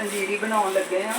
ਪੰਜੀਰੀ ਬਣਾਉਣ ਲੱਗੇ ਆ।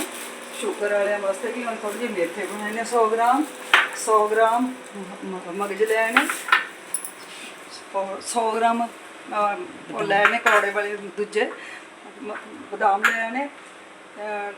ਸ਼ੂਗਰ ਵਾਲਿਆਂ ਵਾਸਤੇ ਵੀ ਹੁਣ ਥੋੜੇ ਜਿਹੇ ਮੇਥੇ ਬਣਾਏ ਨੇ 100 ਗ੍ਰਾਮ 100 ਗ੍ਰਾਮ ਮਗਜ ਲੈਣੇ ਨੇ 100 ਗ੍ਰਾਮ ਉਹ ਲੈਣੇ ਨੇ ਕੌੜੇ ਵਾਲੇ ਦੂਜੇ। ਬਦਾਮ ਲੈਣੇ ਨੇ ਅਹ,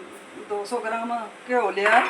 200 ਗ੍ਰਾਮ ਘਿਓ ਲਿਆ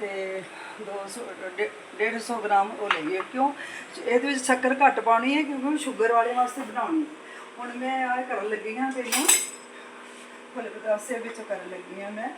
ਤੇ 200 ਡੇ- 150 ਗ੍ਰਾਮ ਉਹ ਲਈਏ ਕਿਉਂ? ਇਹਦੇ ਵਿੱਚ ਸ਼ੱਕਰ ਘੱਟ ਪਾਉਣੀ ਹੈ ਕਿਉਂਕਿ ਸ਼ੂਗਰ ਵਾਲੇ ਵਾਸਤੇ ਬਣਾਉਣੀ ਹੁਣ ਮੈਂ ਆ ਕਰਨ ਲੱਗੀ ਹਾਂ ਤੈਨੂੰ। ਫਲ ਪਤਾਸੇ ਵਿੱਚ ਕਰਨ ਲੱਗੀ ਹਾਂ ਮੈਂ।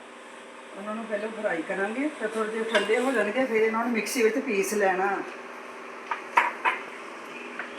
ਉਹਨਾਂ ਨੂੰ ਪਹਿਲਾਂ ਫਰਾਈ ਕਰਾਂਗੇ, ਫਿਰ ਥੋੜੇ ਜਿਹੇ ਠੰਡੇ ਹੋ ਜਾਣਗੇ, ਫਿਰ ਇਹਨਾਂ ਨੂੰ ਮਿਕਸੀ ਵਿੱਚ ਪੀਸ ਲੈਣਾ।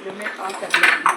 ਜਿਵੇਂ ਆ ਕਰ ਲੱਗੀ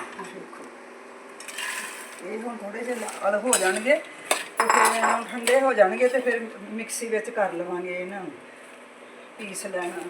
ਇਹ ਹੁਣ ਥੋੜੇ ਜਿਹੇ ਲਾਲ ਹੋ ਜਾਣਗੇ, ਤੇ ਫਿਰ ਇਹਨਾਂ ਨੂੰ ਠੰਡੇ ਹੋ ਜਾਣਗੇ, ਤੇ ਫਿਰ ਮਿਕਸੀ ਵਿੱਚ ਕਰ ਲਵਾਂਗੇ ਇਹਨਾਂ ਨੂੰ, ਪੀਸ ਲੈਣਾ।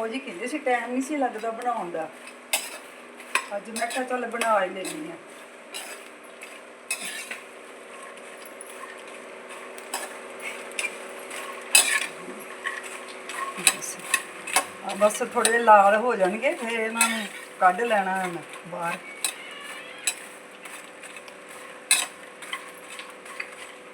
ਰੋਜ਼ ਹੀ ਕਹਿੰਦੇ ਸੀ ਟਾਈਮ ਨਹੀਂ ਸੀ ਲੱਗਦਾ ਬਣਾਉਣ ਦਾ। ਅੱਜ ਮੈਂ ਕਿਹਾ ਚੱਲ ਬਣਾ ਹੀ ਲੈਂਦੀ ਆ ਬਸ। ਥੋੜੇ ਜਿਹੇ ਲਾਲ ਹੋ ਜਾਣਗੇ, ਫਿਰ ਇਹਨਾਂ ਨੂੰ ਕੱਢ ਲੈਣਾ ਮੈਂ ਬਾਹਰ।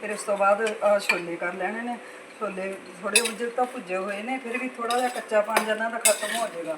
ਫਿਰ ਉਸ ਤੋਂ ਬਾਅਦ ਆ ਛੋਲੇ ਕਰ ਲੈਣੇ ਨੇ। ਛੋਲੇ ਥੋੜੇ ਉਜਰ ਤਾਂ ਭੁੱਜੇ ਹੋਏ ਨੇ, ਫਿਰ ਵੀ ਥੋੜਾ ਜਿਹਾ ਕੱਚਾ ਪਾਣ ਇਹਨਾਂ ਦਾ ਖਤਮ ਹੋ ਜਾਏਗਾ।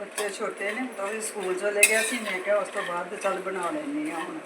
ਬੱਚੇ ਛੋਟੇ ਨੇ ਤਾਂ ਵੀ ਸਕੂਲ ਚਲੇ ਗਿਆ ਸੀ, ਮੈਂ ਕਿਹਾ ਉਸ ਤੋਂ ਬਾਅਦ ਚੱਲ ਬਣਾ ਲੈਣੀ ਆ ਹੁਣ।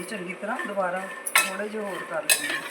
ਅਜੇ ਹੋਏ ਨਹੀਂ ਚੰਗੀ ਤਰ੍ਹਾਂ ਦੁਬਾਰਾ ਥੋੜੇ ਜਿਹਾ ਹੋਰ ਕਰ ਲੈਂਦੇ ਹਾਂ।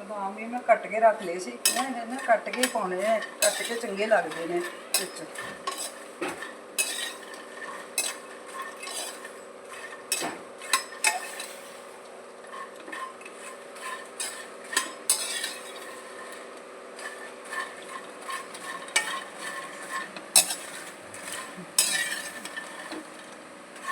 ਬਦਾਮ ਵੀ ਮੈਂ ਕੱਟ ਕੇ ਰੱਖ ਲਏ ਸੀ। ਮੈਂ ਇਹਨਾਂ ਕੱਟ ਕੇ ਹੀ ਪਾਉਣੇ ਆ। ਕੱਟ ਕੇ ਚੰਗੇ ਲੱਗਦੇ ਨੇ ਵਿੱਚ।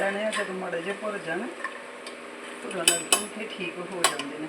ਨਿਕਲ ਆ, ਜਦੋਂ ਮਾੜੇ ਜਿਹੇ ਭੁਰ ਜਾਣ ਤੁਰਨ ਲੱਗ ਪਊ ਤੇ ਠੀਕ ਹੋ ਜਾਂਦੇ ਨੇ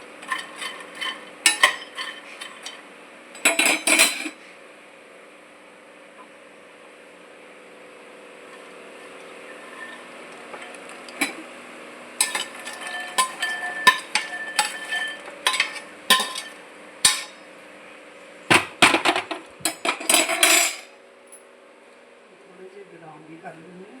ਥੋੜੇ ਜਿਹੇ ਬਦਾਮ ਵੀ ਕਰ ਲੈਂਦੇ ਹਾਂ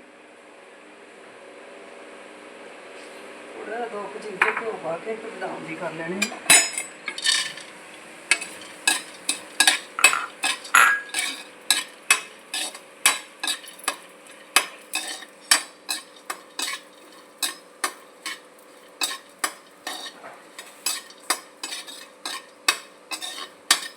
ਥੋੜਾ ਜਿਹਾ ਦੋ ਕੁ ਚੀਜ਼ਾਂ ਘਿਓ ਪਾ ਕੇ ਤੇ ਬਦਾਮ ਵੀ ਕਰ ਲੈਣੇ ਆ।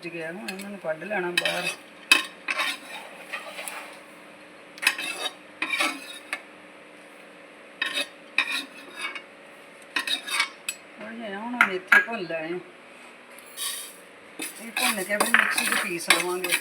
ਭੁੱਜ ਗਿਆ ਹੁਣ ਇਹਨਾਂ ਨੂੰ ਕੱਢ ਲੈਣਾ ਬਾਹਰ। ਹੁਣ ਇਹ ਭੁੰਨ ਲੈਣੇ ਇਹ ਭੁੰਨ ਕੇ ਫਿਰ ਮਿਕਸੀ 'ਚ ਪੀਸ ਲਵਾਂਗੇ।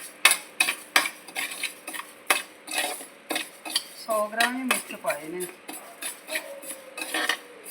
100 ਗ੍ਰਾਮ ਹੀ ਮਿਰਚ ਪਾਏ ਨੇ।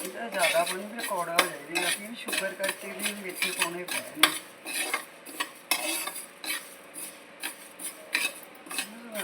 ਇਹਦਾ ਜ਼ਿਆਦਾ ਪਾਣੀ ਫਿਰ ਕੌੜਾ ਹੋ ਜਾਏਗਾ, ਅਸੀਂ ਸ਼ੂਗਰ ਕਰਕੇ ਵੀ ਮੇਥੇ ਪਾਉਣੇ ਪਏ ਨੇ।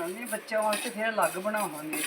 ਨਹੀਂ ਬੱਚਿਆਂ ਵਾਸਤੇ ਫਿਰ ਅਲੱਗ ਬਣਾਵਾਂਗੇ।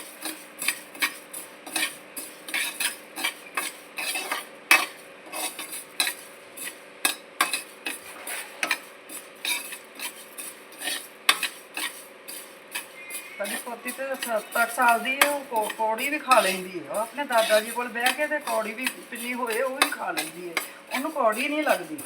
ਸਾਡੀ ਪੋਤੀ ਤੇ 7-8 ਸਾਲ ਦੀ ਹੈ ਉਹ ਕੌੜੀ ਵੀ ਖਾ ਲੈਂਦੀ ਹੈ ਉਹ ਆਪਣੇ ਦਾਦਾ ਜੀ ਕੋਲ ਬਹਿ ਕੇ ਤੇ ਕੌੜੀ ਵੀ ਪਿੰਨੀ ਹੋਏ, ਉਹ ਵੀ ਖਾ ਲੈਂਦੀ ਹੈ ਉਹਨੂੰ ਕੌੜੀ ਨਹੀਂ ਲੱਗਦੀ।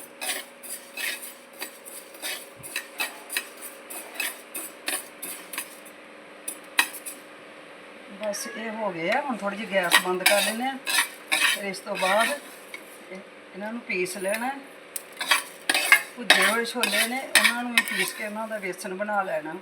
ਬਸ ਇਹ ਹੋ ਗਏ ਆ, ਹੁਣ ਥੋੜੀ ਜਿਹੀ ਗੈਸ ਬੰਦ ਕਰ ਲੈਂਦੇ ਆ। ਫਿਰ ਇਸ ਤੋਂ ਬਾਅਦ ਇਹਨਾਂ ਨੂੰ ਪੀਸ ਲੈਣਾ ਭੁੱਜੇ ਹੋਏ ਛੋਲੇ ਨੇ, ਉਹਨਾਂ ਨੂੰ ਵੀ ਪੀਸ ਕੇ ਉਹਨਾਂ ਦਾ ਵੇਸਣ ਬਣਾ ਲੈਣਾ।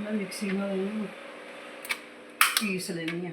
ਹੁਣ ਮੈਂ ਮਿਕਸੀ ਨਾਲ ਇਹਨੂੰ ਪੀਸ ਲੈਣੀ ਆ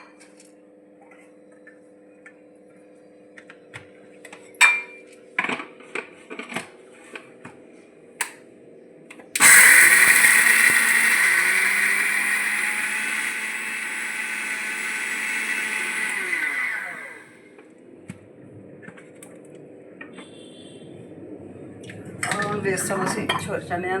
ਹੁਣ ਵੇਸਣ ਅਸੀਂ ਛੋਟੇ ਚਨਿਆਂ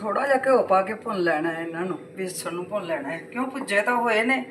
ਥੋੜਾ ਜਿਹਾ ਘਿਓ ਪਾ ਕੇ ਭੁੰਨ ਲੈਣਾ ਹੈ ਇਹਨਾਂ ਨੂੰ ਬੇਸਣ ਨੂੰ ਭੁੰਨ ਲੈਣਾ ਹੈ। ਕਿਉਂ ਭੁੱਜੇ ਤਾਂ ਹੋਏ ਨੇ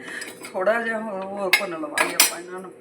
ਥੋੜਾ ਜਿਹਾ ਹੋਰ ਹੋਰ ਭੁੰਨ ਲਵਾਂਗੇ ਆਪਾਂ ਇਹਨਾਂ ਨੂੰ।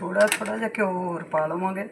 ਥੋੜਾ ਥੋੜਾ ਜਿਹਾ ਘਿਓ ਹੋਰ ਪਾ ਲਵਾਂਗੇ।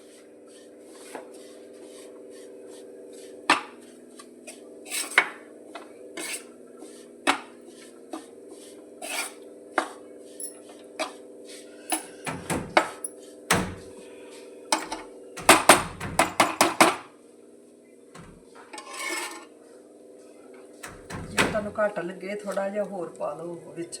ਘੱਟ ਲੱਗੇ ਥੋੜਾ ਜਿਹਾ ਹੋਰ ਪਾ ਲਓ ਵਿੱਚ।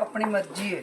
ਆਪਣੀ ਮਰਜ਼ੀ ਹੈ।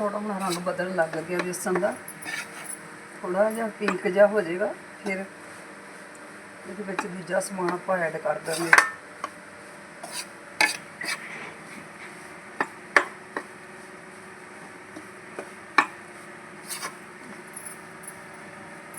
ਥੋੜਾ ਥੋੜਾ ਹੁਣ ਰੰਗ ਬਦਲਣ ਲੱਗ ਗਿਆ ਬੇਸਣ ਦਾ। ਥੋੜਾ ਜਿਹਾ ਪਿੰਕ ਜਿਹਾ ਹੋ ਜਾਏਗਾ, ਫਿਰ ਇਹਦੇ ਵਿੱਚ ਦੂਜਾ ਸਮਾਨ ਆਪਾਂ ਐਡ ਕਰ ਦਾਂਗੇ।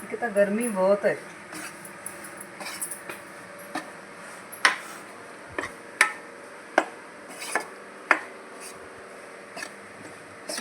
ਇੱਕ ਤਾਂ ਗਰਮੀ ਬਹੁਤ ਹੈ।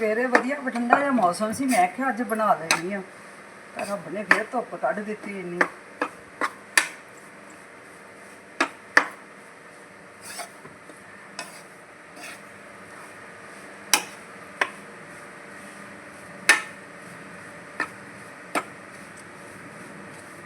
ਸਵੇਰੇ ਵਧੀਆ ਠੰਡਾ ਜਿਹਾ ਮੌਸਮ ਸੀ, ਮੈਂ ਕਿਹਾ ਅੱਜ ਬਣਾ ਲੈਣੀ ਆ ਪਰ ਰੱਬ ਨੇ ਫੇਰ ਧੁੱਪ ਕੱਢ ਦਿੱਤੀ ਇੰਨੀ।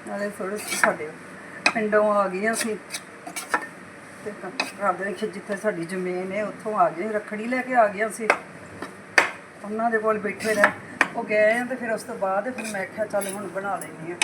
ਨਾਲੇ ਥੋੜੇ ਸਾਡੇ ਪਿੰਡੋਂ ਆ ਗਈਆਂ ਸੀ। ਤੇ ਰਾਤ ਦੇ ਜਿੱਥੇ ਸਾਡੀ ਜ਼ਮੀਨ ਹੈ, ਉੱਥੋਂ ਆ ਗਏ, ਰੱਖੜੀ ਲੈ ਕੇ ਆ ਗਈਆਂ ਸੀ। ਉਹਨਾਂ ਦੇ ਕੋਲ ਬੈਠੇ ਰਹੇ। ਉਹ ਗਏ ਆ ਤੇ ਫਿਰ ਉਸ ਤੋਂ ਬਾਅਦ ਫਿਰ ਮੈਂ ਆਖਿਆ ਚੱਲ ਹੁਣ ਬਣਾ ਲੈਂਦੀ ਆ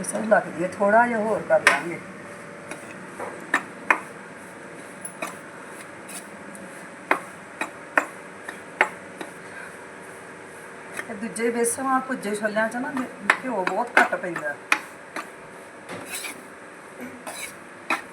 ਇਸ ਲੱਗਦੀ ਹੈ ਥੋੜਾ ਜਿਹਾ ਹੋਰ ਕਰ ਲਾਂਗੇ। ਦੂਜੇ ਬੇਸਣ ਨਾਲ ਭੁੱਜੇ ਛੋਲਿਆਂ ਚ ਨਾ ਘਿਓ ਬਹੁਤ ਘੱਟ ਪੈਂਦਾ।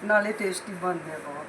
ਨਾਲੇ ਟੇਸਟੀ ਬਣਦੇ ਆ ਬਹੁਤ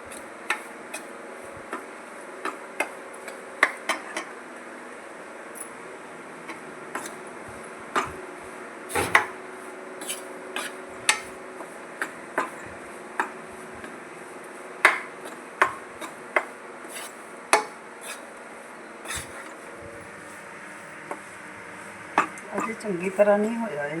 ਅਜੇ ਚੰਗੀ ਤਰ੍ਹਾਂ ਨਹੀਂ ਹੋਇਆ ਇਹ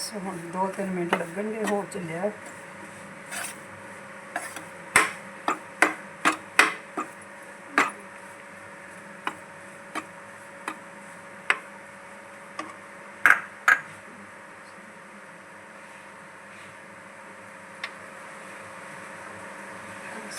ਬਸ ਹੁਣ 2-3 ਮਿੰਟ ਲੱਗਣਗੇ ਹੋਰ ਚੱਲਿਆ।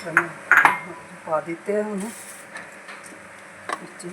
ਸਮੇਂ ਪਾ ਦਿੱਤੇ ਹੁਣ ਵਿੱਚ ਹੀ।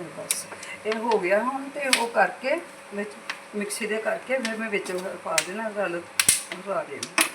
ਇਹ ਬਸ ਇਹ ਹੋ ਗਿਆ ਹੁਣ ਤੇ ਉਹ ਕਰਕੇ ਵਿੱਚ ਮਿਕਸੀ ਦੇ ਕਰਕੇ ਫਿਰ ਮੈਂ ਵਿੱਚ ਪਾ ਦੇਣਾ ਰਲ ਪਾ ਦੇਣਾ।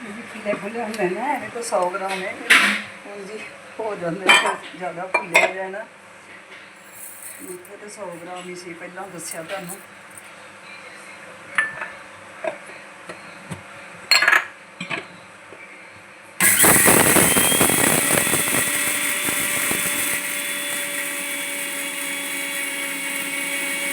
ਇਹ ਵੀ ਹੁੰਦੇ ਨੇ ਇਹਦੇ ਤੋਂ 100 ਗ੍ਰਾਮ ਹੈ ਹੁਣ ਹੋ ਜਾਂਦੇ ਨੇ ਜ਼ਿਆਦਾ ਫੁੱਲੇ ਹੋ ਜਾਣਾ। ਮਿੱਠੇ ਤਾਂ 100 ਗ੍ਰਾਮ ਹੀ ਸੀ, ਪਹਿਲਾਂ ਦੱਸਿਆ ਤੁਹਾਨੂੰ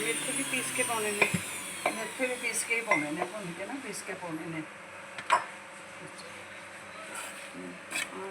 ਮਿਰਚ ਵੀ ਪੀਸ ਕੇ ਪਾਉਣੇ ਨੇ ਮੇਥੇ ਵੀ ਪੀਸ ਕੇ ਹੀ ਪਾਉਣੇ ਨੇ ਭੁੰਨ ਕੇ ਨਾ ਪੀਸ ਕੇ ਪਾਉਣੇ ਨੇ ਆ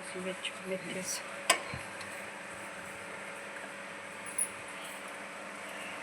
ਸੀ ਵਿੱਚ ਮਿਰਚ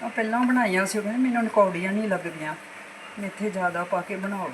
ਆ ਪਹਿਲਾਂ ਬਣਾਈਆਂ ਸੀ ਉਹ ਮੈਨੂੰ ਕੌੜੀਆਂ ਨਹੀਂ ਲੱਗਦੀਆਂ। ਮੇਥੇ ਜ਼ਿਆਦਾ ਪਾ ਕੇ ਬਣਾਓ।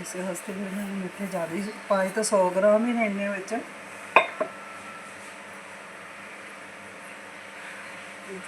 ਇਸੇ ਹਸਤੇ ਮੈਂ ਮੇਥੇ ਜ਼ਿਆਦਾ ਹੀ ਪਾਏ ਤਾਂ 100 ਗ੍ਰਾਮ ਹੀ ਨੇ ਇੰਨੇ ਵਿੱਚ।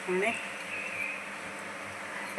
ਖਾਣੇ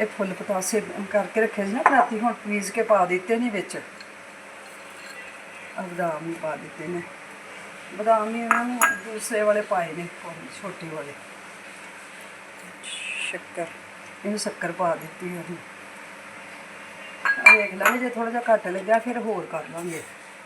ਇਹ ਫੁੱਲ ਪਤਾਸੇ ਕਰਕੇ ਰੱਖੇ ਸੀ ਨਾ, ਰਾਤੀ ਹੁਣ ਪੀਸ ਕੇ ਪਾ ਦਿੱਤੇ ਨੇ ਵਿੱਚ। ਬਦਾਮ ਵੀ ਪਾ ਦਿੱਤੇ ਨੇ। ਬਦਾਮ ਵੀ ਉਹਨਾਂ ਨੂੰ ਦੂਸਰੇ ਵਾਲੇ ਪਾਏ ਨੇ ਛੋਟੇ ਵਾਲੇ। ਸ਼ੱਕਰ, ਇਹਨੂੰ ਸ਼ੱਕਰ ਪਾ ਦਿੱਤੀ ਉਹਨੂੰ ਵੇਖ ਲਾਂਗੇ, ਜੇ ਥੋੜਾ ਜਿਹਾ ਘੱਟ ਲੱਗਿਆ ਫਿਰ ਹੋਰ ਕਰ ਲਾਂਗੇ।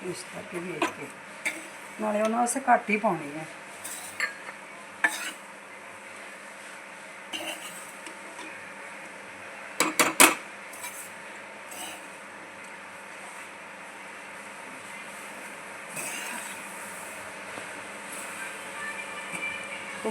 ਇਸ ਕਰਕੇ ਵੇਖ ਕੇ। ਨਾਲੇ ਉਹਨਾਂ ਵਾਸਤੇ ਘੱਟ ਹੀ ਪਾਉਣੀ ਹੈ।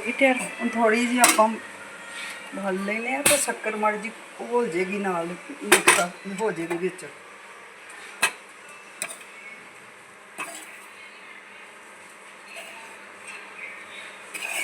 ਗਈ ਤਿਆਰ ਹੁਣ ਥੋੜੀ ਜਿਹੀ ਆਪਾਂ ਭਲ ਲੈਨੇ ਆ ਤੇ ਸ਼ੱਕਰ ਮੜ ਜੀ ਘੋਲ ਜੇਗੀ ਨਾਲ ਮਿਕਸ ਹੋ ਜੇਗੀ ਵਿੱਚ।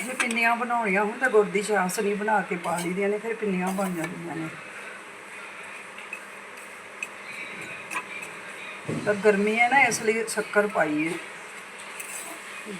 ਜੇ ਪਿੰਨੀਆਂ ਬਣਾਉਣੀਆਂ ਹੁਣ ਤਾਂ ਗੁੜ ਦੀ ਚਾਸ਼ਨੀ ਬਣਾ ਕੇ ਪਾ ਲਈਦੀਆਂ ਨੇ, ਫਿਰ ਪਿੰਨੀਆਂ ਬਣ ਜਾਂਦੀਆਂ ਨੇ। ਤਾਂ ਗਰਮੀ ਹੈ ਨਾ, ਇਸ ਲਈ ਸ਼ੱਕਰ ਪਾਈ ਹੈ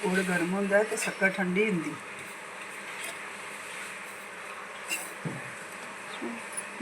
ਗੁੜ ਗਰਮ ਹੁੰਦਾ ਹੈ ਤੇ ਸ਼ੱਕਰ ਠੰਡੀ ਹੁੰਦੀ।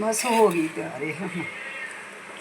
ਬਸ ਹੋ ਗਈ ਤਿਆਰ। ਇਹ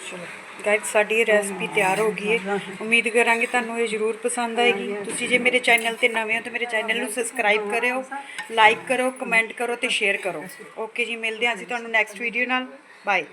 ਚਲੋ ਗਾਇਸ ਸਾਡੀ ਇਹ ਰੈਸਪੀ ਤਿਆਰ ਹੋ ਗਈ ਹੈ ਉਮੀਦ ਕਰਾਂਗੇ ਤੁਹਾਨੂੰ ਇਹ ਜ਼ਰੂਰ ਪਸੰਦ ਆਏਗੀ। ਤੁਸੀਂ ਜੇ ਮੇਰੇ ਚੈਨਲ ਤੇ ਨਵੇਂ ਹੋ ਤਾਂ ਮੇਰੇ ਚੈਨਲ ਨੂੰ ਸਬਸਕ੍ਰਾਈਬ ਕਰਿਓ ਲਾਈਕ ਕਰੋ ਕਮੈਂਟ ਕਰੋ ਤੇ ਸ਼ੇਅਰ ਕਰੋ। ਓਕੇ ਜੀ, ਮਿਲਦੇ ਹਾਂ ਅਸੀਂ ਤੁਹਾਨੂੰ ਨੈਕਸਟ ਵੀਡੀਓ ਨਾਲ। ਬਾਏ